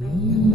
Mm.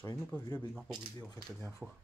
J'aurais même pas vu la baignoire pour bébé en fait la dernière fois.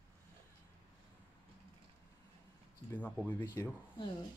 Petite baignoire pour bébé qui est là. Ouais, ouais.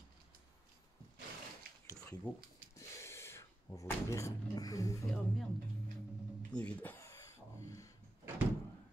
J'ai le frigo. On va vous ouvrir. Oh merde. Il est vide.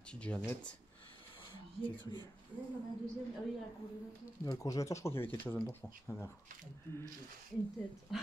Petite Jeannette. Là, un deuxième. Ah oui, il y a la congélateur. Dans le congélateur, je crois qu'il y avait quelque chose dedans, je pense. la dernière fois. Une tête. Ah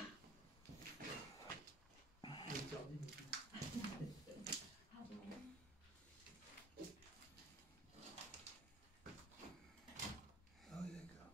oui, d'accord.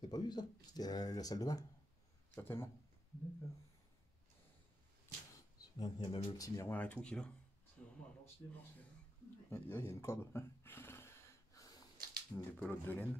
T'avais pas vu ça C'était la, la salle de bain, certainement. D'accord. Il y a même le petit miroir et tout qui est là. C'est vraiment à l'ancienne. Il y a il y a une corde. hein. Des pelotes de laine.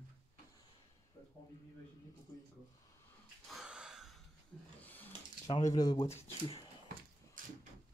Pas trop envie d'imaginer pourquoi il y a une corde. J'enlève la boîte dessus.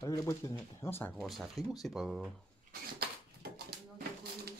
Enlève la boîte. Non, c'est un, c'est un frigo, c'est pas.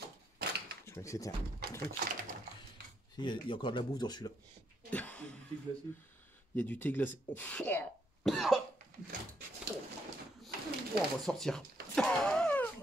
Je croyais que c'était un truc. Il y, a, y a encore de la bouffe dans celui-là. Il y a du thé glacé. Il y a du thé glacé. Oh, Oh, on va sortir.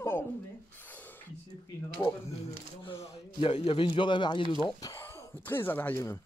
Oh. Il Oh. y, a- y avait une viande avariée dedans. Très avariée même.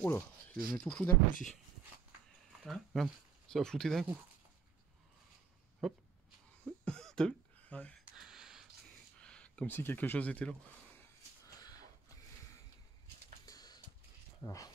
Oh là, devenu tout flou d'un coup ici. Hein ça va flouter d'un coup. Hop. T'as vu Ouais. Comme si quelque chose était là. Alors.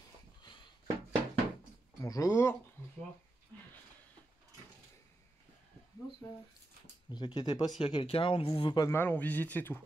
Bonjour. Bonsoir. Bonsoir. Ne vous inquiétez pas s'il y a quelqu'un, on ne vous veut pas de mal, on visite, c'est tout.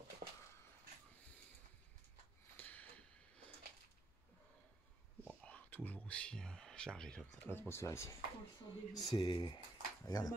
Toujours aussi euh, chargé l'atmosphère ici. C'est. De Regarde.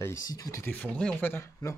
Là, ici, tout est effondré en fait. Hein. Là.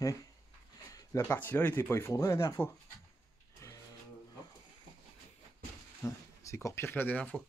Eh. La partie là, elle n'était pas effondrée la dernière fois. Euh, non. C'est encore pire que la dernière fois.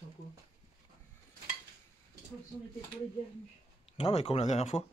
Que que. Ah ouais, comme la dernière fois.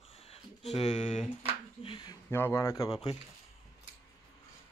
C'est- On ira voir la cave après.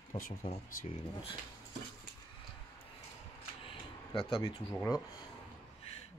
Attention, parce routes. La table est toujours là.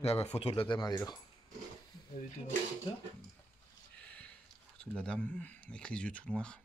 Là, la photo de la dame, elle est là. Elle était dans le secteur. Photo de la dame, avec les yeux tout noirs.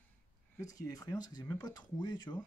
En fait, ce qui est effrayant, c'est que c'est même pas troué, tu vois.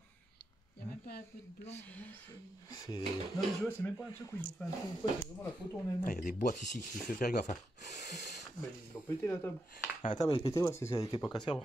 Il n'y a même pas un peu de blanc, vraiment, c'est... C'est... Non, mais je vois, c'est même pas un truc où ils ont fait un trou ou quoi, c'est vraiment la photo en Ah, elle-même. il y a des boîtes ici, il faut faire gaffe. hein. Bah, ils l'ont pété la table. Ah, la table elle est pétée, ouais, c'est- elle était pas cassée avant.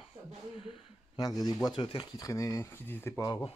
Regarde, il y a des boîtes de terre qui traînaient, qui n'étaient pas avant.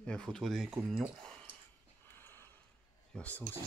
Il y a la photo des communions. Il y a ça aussi.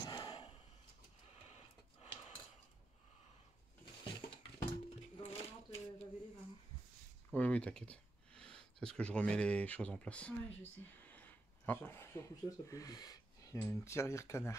Dans vraiment te laver les mains. Oui, oui, t'inquiète. C'est ce que je remets les choses en place. Ouais, je sais. Ah. Sur, sur tout ça, ça peut aider. Il y a une tirelire canard.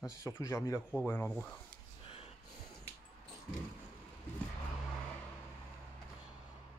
Ah, c'est surtout j'ai remis la croix ouais, à l'endroit.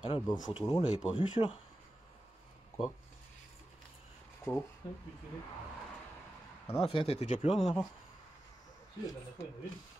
Ah là, le bon photo là, on l'avait pas vu celui-là. Quoi? Quoi? Ah. Ah non, la fenêtre elle était déjà plus là la dernière fois. Si, la dernière fois, il y en avait une.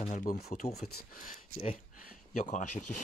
Un album photo en fait. Eh, il y a encore un chéquier.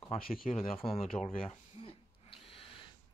Encore, un chéquier, la dernière fois on en a déjà enlevé un.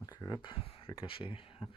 Donc hop, je vais cacher. Hop.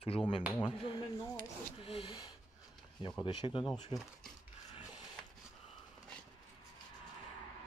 Toujours au même nom, hein. Toujours le même nom, ouais, c'est ce que j'avais dit. Il y a encore des chèques dedans celui-là.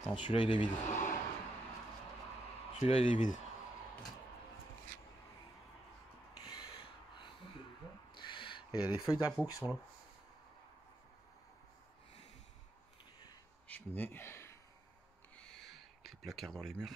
Non, celui-là il est vide. Celui-là il est vide. Et il y a les feuilles d'impôt qui sont là. Cheminée. Avec les placards dans les murs.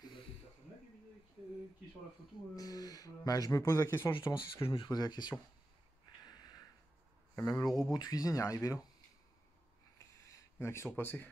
C'est pas cette personne-là qui, qui- qui est sur la photo. euh, sur la- Bah, je me pose la question, justement, c'est ce que je me suis posé la question. Et même le robot de cuisine est arrivé là. Il y en a qui sont passés.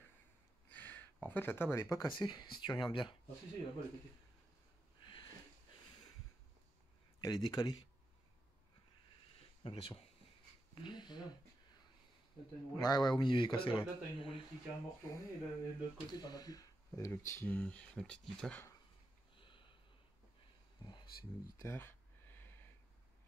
En fait, la table, elle est pas cassée, si tu regardes bien. Ah, si, si, là-bas, elle est pétée. Elle est décalée. L'impression. Ouais, ouais, au milieu, il est cassé, là, ouais. là, t'as une roulette qui est carrément retournée et, là, et de l'autre côté, t'en as plus. Et le petit, la petite guitare. Bon, C'est une guitare.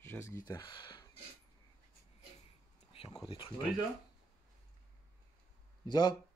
Jazz guitare. Il y a encore des trucs. Isa? Isa?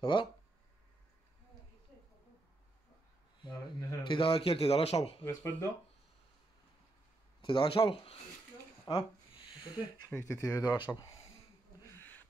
Ça va? T'es dans laquelle? T'es dans la chambre? Reste pas dedans? T'es dans la chambre? Ah. Je croyais que t'étais dans la chambre.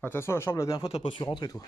Ah, De toute façon, la chambre, la dernière fois, t'as pas su rentrer, toi.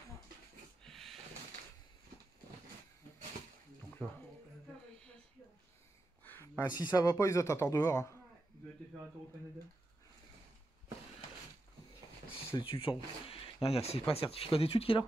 Donc là. Ah, si ça va pas, Isa, t'attends dehors. Hein. Vous avez été faire un tour au Canada. Regarde, regarde, C'est pas certificat d'études qui est là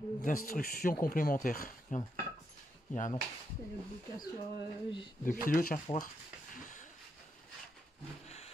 D'instruction complémentaire. Il y a un nom. Euh, Depuis le, tiens, pour voir.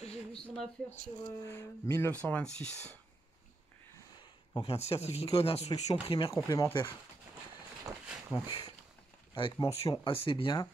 J'ai vu son affaire sur... euh, 1926. Donc un certificat d'instruction primaire complémentaire. Donc, avec mention assez bien.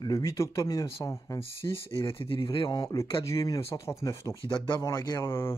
Le 8 octobre 1926 et il a été délivré en, le 4 juillet 1939. Donc il date d'avant la guerre. euh.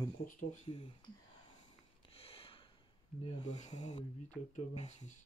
Né à Bachan le 8 octobre 26.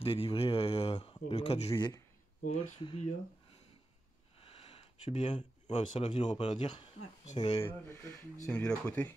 Délivré euh, le 4 juillet. Oral subi à. Je suis bien. Ouais, ça la ville, on va pas la dire. Ouais. C'est le 4 juillet. c'est une ville à côté.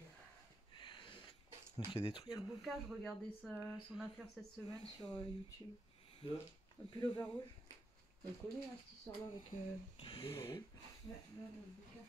Donc il y a des trucs. Il y a le bouquin, je regardais sa- son affaire cette semaine sur euh, YouTube. De- Le pull-over rouge. On le connaît, hein, cette histoire-là avec... euh. Ouais, là, le bouquin.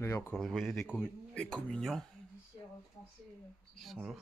Là, il y a encore, vous voyez, des, commu- des euh, français, euh, qui sont là.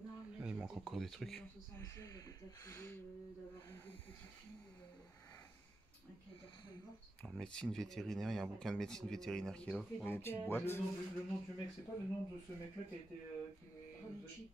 De Non, Ah, il manque encore des trucs. En 76, il était accusé euh, euh, a. En médecine vétérinaire, il y a un bouquin de médecine vétérinaire qui est là. Une petite boîte. Le nom, du, le nom du mec, c'est pas le nom de ce mec-là qui a été. euh, qui, nous, Colucci.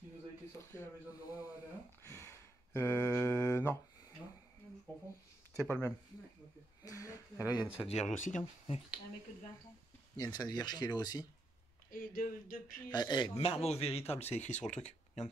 qui nous a été sorti à la maison d'horreur à la Euh, non, Je confonds. c'est pas le même. Et là, il y a une Sainte Vierge aussi. Hein. un mec de 20 ans. Il y a une Sainte Vierge qui est là aussi. Et de, depuis. Eh, eh, 76, marbre véritable, c'est écrit sur le truc. Regarde.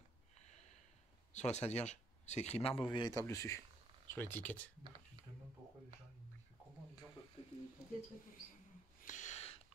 Sur la Sainte Vierge. C'est écrit marbre véritable dessus. Sur l'étiquette. Tu te demandes pourquoi les gens. Ils, comment les gens peuvent péter des trucs comme ça.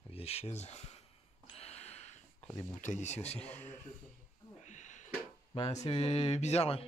La vieille chaise. Encore des bouteilles ici aussi. Ben c'est bizarre, ouais.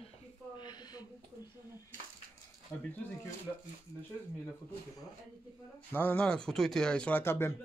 Ah, puis le truc, c'est que la, la chaise, mais la photo était pas là. Elle était pas là? Non, non, non, la photo était euh, sur la table même.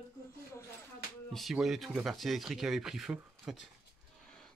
Ici, vous voyez, toute la partie électrique avait pris feu, en fait.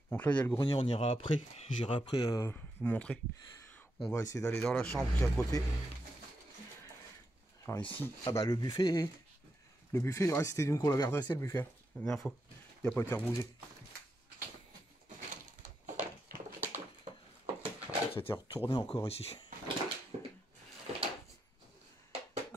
Donc là, il y a le grenier, on ira après. J'irai après euh, vous montrer. On va essayer d'aller dans la chambre qui est à côté. Alors ici, ah bah le buffet, le buffet, ouais, c'était nous qu'on l'avait redressé le buffet, hein, la dernière fois. Il n'a pas été rebougé. C'était retourné encore ici.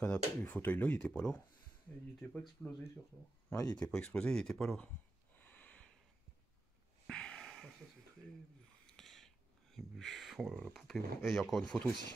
Canapé, le fauteuil là, il était pas là. Et il était pas explosé surtout. Ouais, il était pas explosé, il était pas là. Ah, ça, c'est très. Oh là, la poupée. Et il y a encore une photo ici.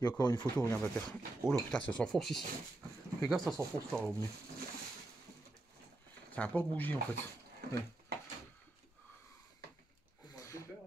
Il y a encore une photo, regarde à terre. Oh là, putain, ça s'enfonce ici. Fais gaffe, ça s'enfonce par là au milieu. C'est un porte-bougie en fait. Ouais.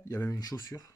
Il y a même une chaussure.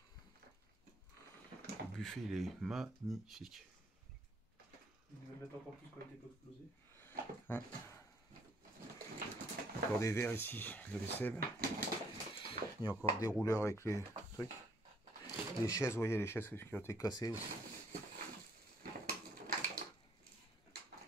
Le buffet, il est magnifique. Devaient mettre encore a été pas explosé. Encore des verres ici de vaisselle. Il y a encore des rouleurs avec les trucs. Les chaises, vous voyez, les chaises qui ont été cassées.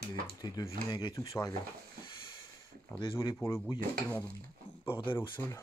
Il y a des bouteilles de vinaigre et tout qui sont arrivées. Alors désolé pour le bruit, il y a tellement de bordel au sol. Là,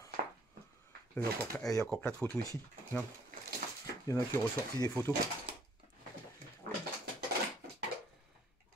Il y a encore, plein- eh, il y a encore plein de photos ici. Il y en a qui ont ressorti des photos.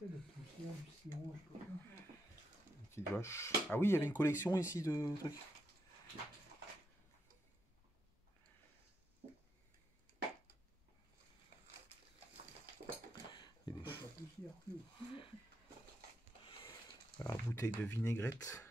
Et le poussière, du ciment, je sais pas quoi. Une petite vache. Ah oui, il y avait une collection ici de trucs. Il y a des Pourquoi la poussière plus haut Alors, bouteille de vinaigrette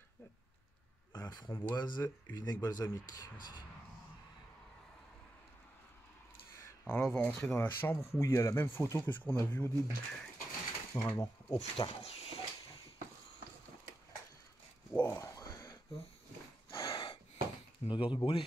framboise, vinaigre balsamique. Alors là, on va rentrer dans la chambre où il y a la même photo que ce qu'on a vu au début. Normalement. Oh putain. Wow. Une odeur de brûlé.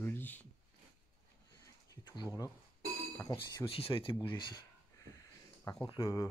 Le lit qui est toujours là. Par contre, ici aussi, ça a été bougé ici. Par contre, le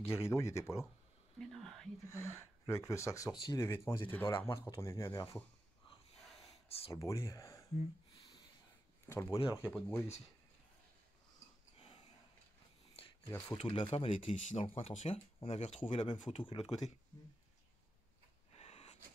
guérido, il était pas là. Mais non, il était pas là. Avec le sac sorti, les vêtements, ils étaient dans l'armoire quand on est venu la dernière fois. Ça sent le brûlé. Mm. Ça sent le brûlé alors qu'il n'y a pas de brûlé ici. Et la photo de la femme, elle était ici dans le coin, attention. On avait retrouvé la même photo que de l'autre côté. Je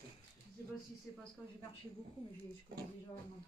sais pas si c'est parce que j'ai marché beaucoup, mais j'ai- je connais déjà. non.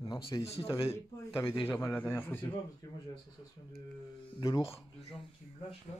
Non, c'est ici, t'avais t'avais déjà mal la dernière Je fois sais aussi. pas, parce que moi j'ai la sensation de. De lourd. De jambes qui me lâchent là.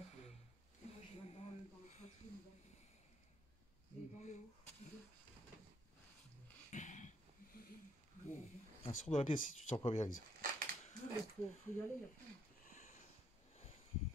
Moi, j'ai mal dans, le- dans la poitrine. Dans le... Et dans le haut. les deux. Un sort de la pièce si tu te sens pas bien, Lisa. Non, mais faut, faut y aller après. Putain, J'ai l'impression. j'ai-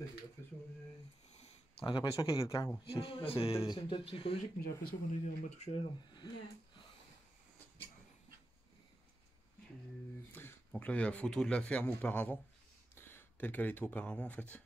Ah, j'ai l'impression qu'il y a quelqu'un. Ouais, ouais, C'est c'est peut-être psychologique, mais j'ai l'impression qu'on m'a touché à la jambe. Yeah. Donc là, il y a la photo de la ferme auparavant, telle qu'elle était auparavant en fait.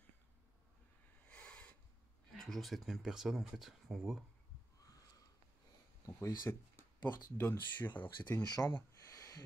Toujours cette même personne en fait qu'on voit. Donc vous voyez, cette porte donne sur, alors que c'était une chambre,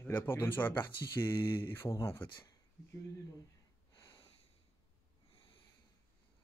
et la porte donne sur la partie qui est effondrée en fait.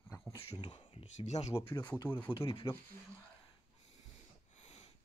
Par contre, je c'est bizarre, je vois plus la photo, la photo elle est plus là.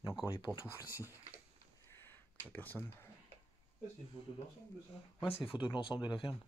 Il y a encore les pantoufles ici. La personne. Ah, c'est une photo d'ensemble de ça. Ouais, c'est les photos de l'ensemble de la ferme.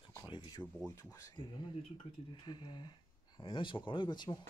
C'est encore les vieux bros et tout. c'est- Il y a vraiment des trucs côté des trucs. hein. Non, ils sont encore là, le bâtiment.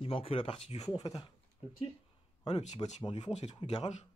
Il manque que la partie du fond, en fait. hein. Le petit? Ouais, le petit bâtiment du fond, c'est tout, le garage.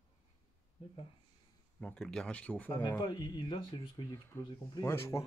D'accord. Il manque que le garage qui est au fond. Ah, même euh, pas, il, il l'a, c'est juste qu'il est explosé complet. Ouais, je a- crois.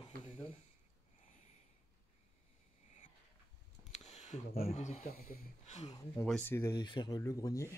On va essayer d'aller faire euh, le grenier.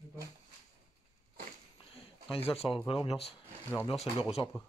Je sais pas. Non, Isa, elle sent pas l'ambiance. L'ambiance, elle le ressort pas.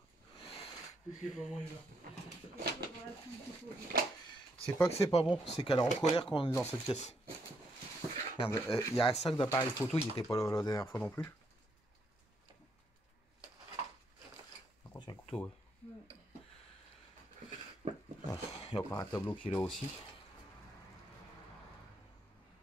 C'est pas que c'est pas bon, c'est qu'elle est en colère quand on est dans cette pièce. Merde, euh, il y a un sac d'appareil photo, il était pas là la dernière fois non plus. Par contre, il y a un couteau, ouais. Ouais. Ah, Il y a encore un tableau qui est là aussi.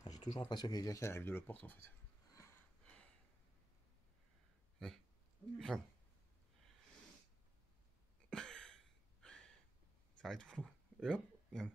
Ah, J'ai toujours l'impression qu'il y a quelqu'un qui arrive de la porte en fait. Regarde. Ça arrête tout flou. Et hop, regarde.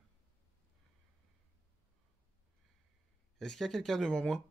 Est-ce qu'il y a quelqu'un devant moi?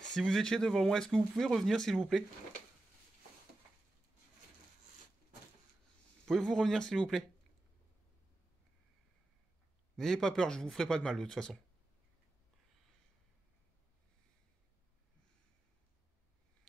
Si vous étiez devant moi, est-ce que vous pouvez revenir, s'il vous plaît? Pouvez-vous revenir, s'il vous plaît? N'ayez pas peur, je vous ferai pas de mal, de toute façon.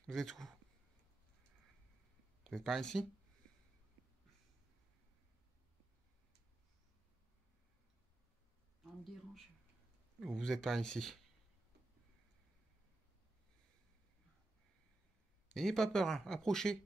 Vous êtes où? Vous êtes par ici? Dérange. Ou vous êtes par ici N'ayez pas peur, hein, approchez.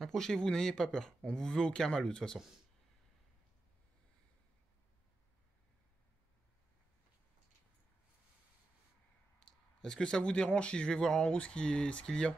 Approchez-vous, n'ayez pas peur. On vous veut aucun mal de toute façon. Est-ce que ça vous dérange si je vais voir en haut ce qu'il y a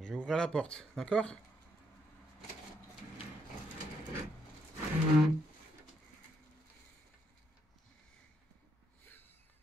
Je vais ouvrir la porte, d'accord?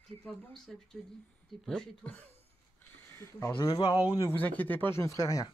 T'es pas bon, Seb, je te dis. T'es pas Yep. chez toi. Pas Alors chez je vais voir en haut, ne vous inquiétez pas, je ne ferai rien.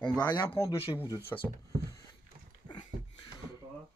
On va rien prendre de chez vous de toute façon. On t'attend là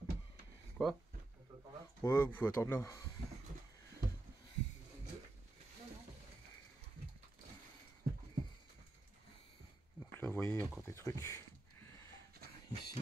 Quoi? On t'attend là? Ouais, vous pouvez attendre là. Donc là, vous voyez, encore des trucs. Ici.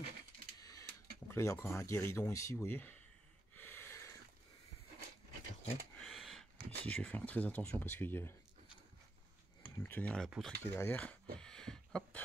Donc là, il y a encore un guéridon ici, vous voyez. Ici, je vais faire très attention parce qu'il y a... Je me tenir à la poutre qui est derrière. Hop.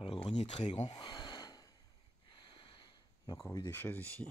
Alors, le grenier est très grand. Il y a encore eu des chaises ici.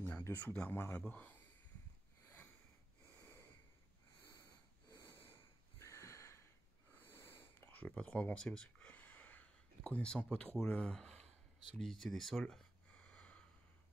Il y a un dessous d'armoire là-bas. Je vais pas trop avancer parce que connaissant pas trop la solidité des sols,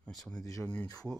même si on est déjà venu une fois,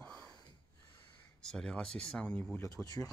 ça a l'air assez sain au niveau de la toiture.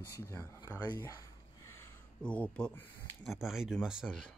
Ici, il y a un appareil Europa, appareil de massage.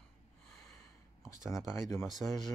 C'est un appareil de massage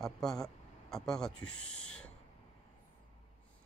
appara- apparatus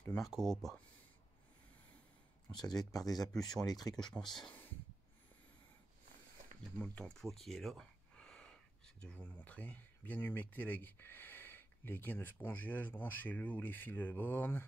de marque Europa. Ça devait être par des impulsions électriques, je pense. A le d'emploi qui est là. J'essaie de vous le montrer. Bien humecter les, les gaines spongieuses, branchez-le ou les fils de borne,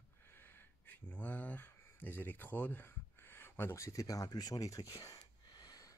fil noir, les électrodes. Ouais, donc c'était par impulsion électrique.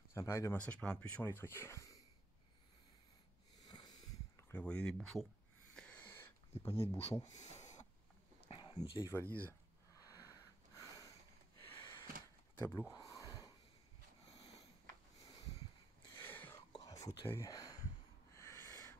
C'est un appareil de massage par impulsion électrique. Là, vous voyez des bouchons, des paniers de bouchons, une vieille valise, tableau, encore un fauteuil.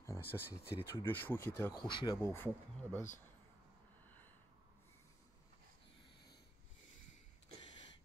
Ah ben ça, c'était les trucs de chevaux qui étaient accrochés là-bas au fond, à la base.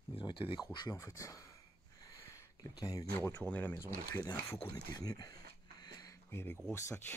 Ils ont été décrochés en fait. Quelqu'un est venu retourner la maison depuis la dernière fois qu'on était venu. Vous voyez les gros sacs.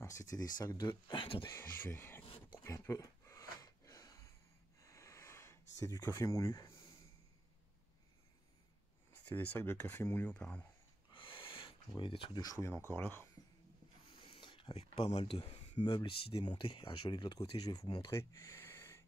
Alors c'était des sacs de... Attendez, je vais couper un peu. Du café moulu. C'était des sacs de café moulu apparemment. Vous voyez des trucs de chevaux, il y en a encore là. Avec pas mal de meubles ici démontés. Ah, je aller de l'autre côté, je vais vous montrer.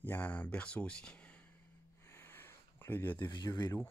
Il y a un berceau aussi. Là, il y a des vieux vélos.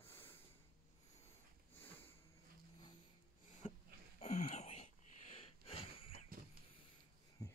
Ah.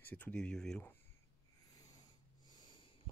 C'est tout des vieux vélos.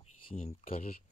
Ici, il y a une cage.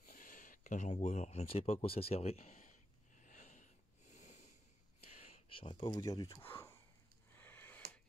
Cage en bois. Alors, je ne sais pas à quoi ça servait. Je saurais pas vous dire du tout.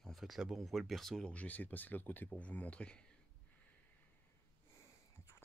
En fait, là-bas, on voit le berceau. Donc, je vais essayer de passer de l'autre côté pour vous le montrer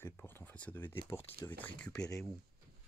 toutes les portes, en fait, ça devait être des portes qui devaient être récupérées ou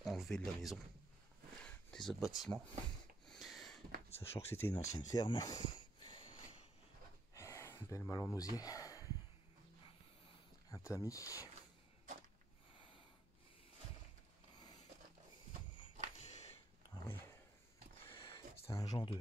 enlevées de la maison, des autres bâtiments. Sachant que c'était une ancienne ferme. Belle malle en osier. Un tamis. Un genre de.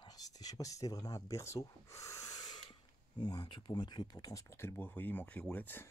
Alors je sais pas si c'était vraiment un berceau ou un truc pour mettre le, pour transporter le bois. Vous voyez, il manque les roulettes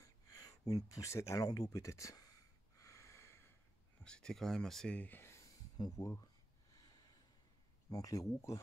ou une poussette, un landau peut-être. C'était quand même assez, on voit, il manque les roues quoi.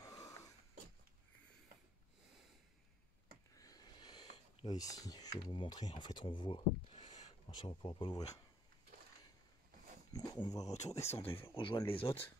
Là ici, je vais vous montrer. En fait, on voit. Ça, on pourra pas l'ouvrir. On va retourner descendre, rejoindre les autres.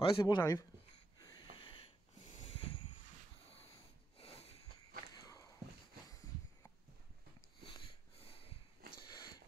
Ouais, c'est bon, j'arrive.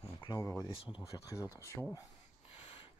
Donc là, on va redescendre, on va faire très attention. Là,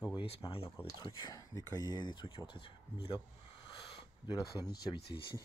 vous voyez, c'est pareil, il y a encore des trucs, des cahiers, des trucs qui ont été mis là, de la famille qui habitait ici.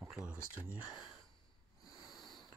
Donc là, on va se tenir.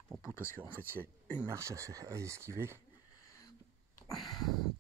On pousse parce qu'en fait, il y a une marche à, à esquiver.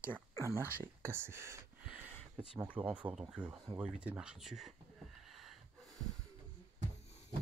Car La marche est cassée. Fait, il manque le renfort, donc euh, on va éviter de marcher dessus. Et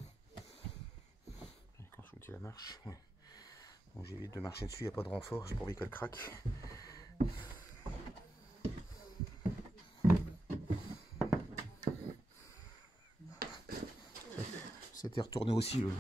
Quand je vous dis la marche, ouais. Donc j'évite de marcher dessus, il n'y a pas de renfort, j'ai pas envie qu'elle craque. C'était retourné aussi le.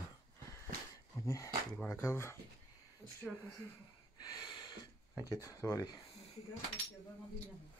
Voyez, je vais voir la cave. Je te la conseille. T'inquiète, ça va aller. Fais gaffe parce qu'il y a vraiment des merdes.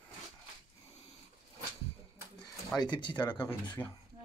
Ah, elle était petite à la cave, je me souviens. Hein.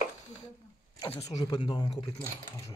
De toute façon, je vais pas dedans complètement. Alors, je-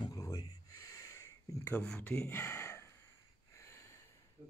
Donc, vous voyez, une cave voûtée. euh.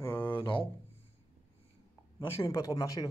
Euh, non. Non, je fais même pas trop de marché là.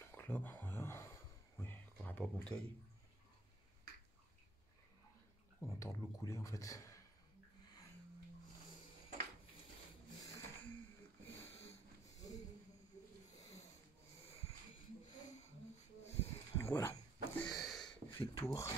Donc là, voilà. Oui, encore un porte-bouteille. De l'eau couler en fait. Voilà. Fait le tour.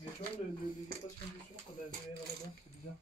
Mais tu vois, le, le, les vibrations du son, quand elle avait là-bas, c'est bizarre.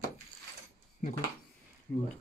Du coup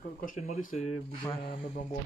Quand, quand je t'ai demandé Ouais. un meuble en bois.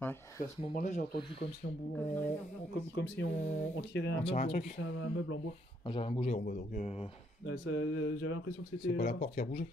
Ouais. Et à ce moment-là, j'ai entendu comme si on, bou- Comme dans les on, gardes on- comme, comme si on, on tirait un On meuble, truc. un meuble en bois. Ah, J'ai rien bougé en bas donc euh, Euh, J'avais l'impression que c'était. c'est pas la là-bas. porte qui a bougé.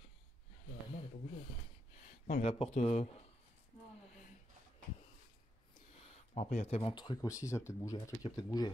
Non, elle n'a pas bougé. fait. Non mais la porte. euh, Non, on l'a pas vu. Bon, après il y a tellement de trucs aussi, ça a peut-être bougé. Un truc qui a peut-être bougé.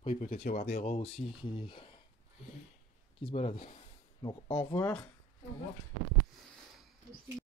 Après il peut peut-être y avoir des rats aussi qui, qui se baladent. Donc au revoir. Au revoir. Merci.